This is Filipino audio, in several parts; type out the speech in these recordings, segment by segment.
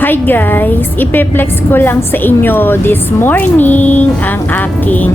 Hi guys! Ipeplex ko lang sa inyo this morning ang aking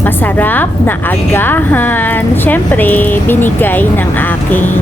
masarap na agahan. Siyempre, binigay ng aking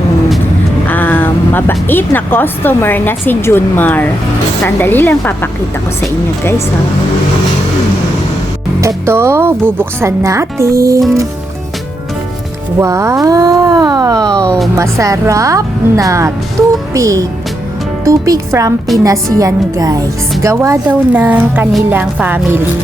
um, mabait na customer na si Junmar. Sandali lang papakita ko sa inyo guys. Ha? Ito, bubuksan natin. Wow! Masarap na tupig. Tupig from Pinas yan guys. Gawa daw ng kanilang family.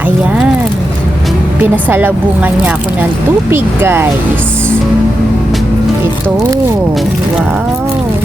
Ayan. Pinasalabungan niya ako ng tupig guys. Ito. Wow.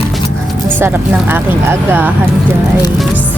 Ang sarap ng aking agahan guys.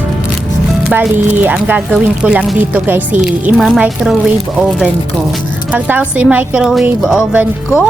Bali, ang gagawin ko lang dito guys, i- ima-microwave oven ko. Pagtapos i-microwave oven ko,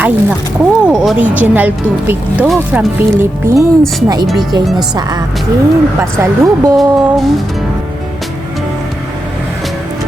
ay naku, original tupig to from Philippines na ibigay niya sa akin. Pasalubong!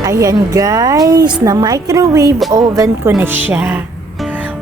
Ayan guys, na microwave oven ko na siya.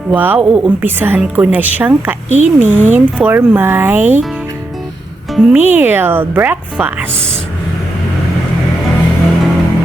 Wow, uumpisahan ko na siyang kainin for my meal, breakfast.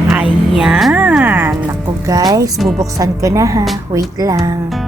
Ayan. Ako guys, bubuksan ko na ha. Wait lang.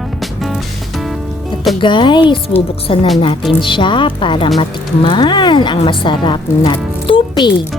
Ito guys, bubuksan na natin siya para matikman ang masarap na tupig.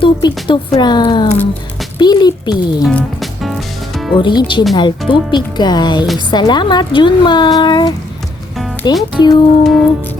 Tupig to from Philippines. Original tupig guys. Salamat Junmar! Thank you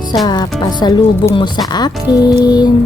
sa pasalubong mo sa akin.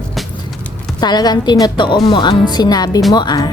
Talagang tinotoo mo ang sinabi mo ah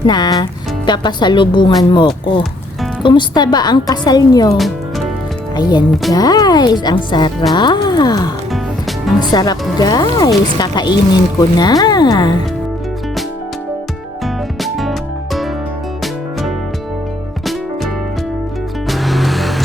na papasalubungan mo ko. Kumusta ba ang kasal nyo? Ayan guys, ang sarap. Ang sarap guys, kakainin ko na.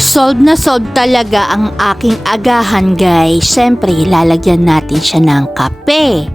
Solve na solve talaga ang aking agahan guys. Siyempre, lalagyan natin siya ng kape.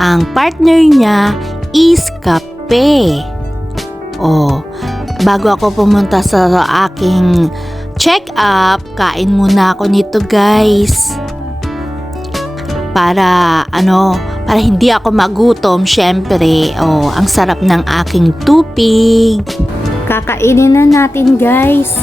Ang partner niya is kape. Oh, bago ako pumunta sa aking check-up, kain muna ako nito guys. Para ano, para hindi ako magutom, syempre. Oh, ang sarap ng aking tupig. Kakainin na natin guys.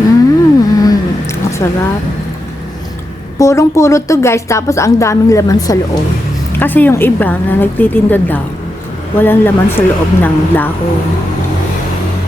Mmm, ang sarap. Purong-puro to guys, tapos ang daming laman sa loob. Kasi yung iba na nagtitinda daw, walang laman sa loob ng dahon,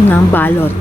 ng balot.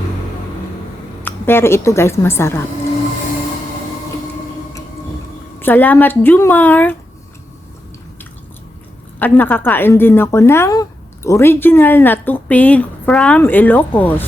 Pero ito guys, masarap. Salamat Jumar! At nakakain din ako ng original na tupig from Ilocos.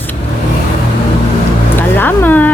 Salamat!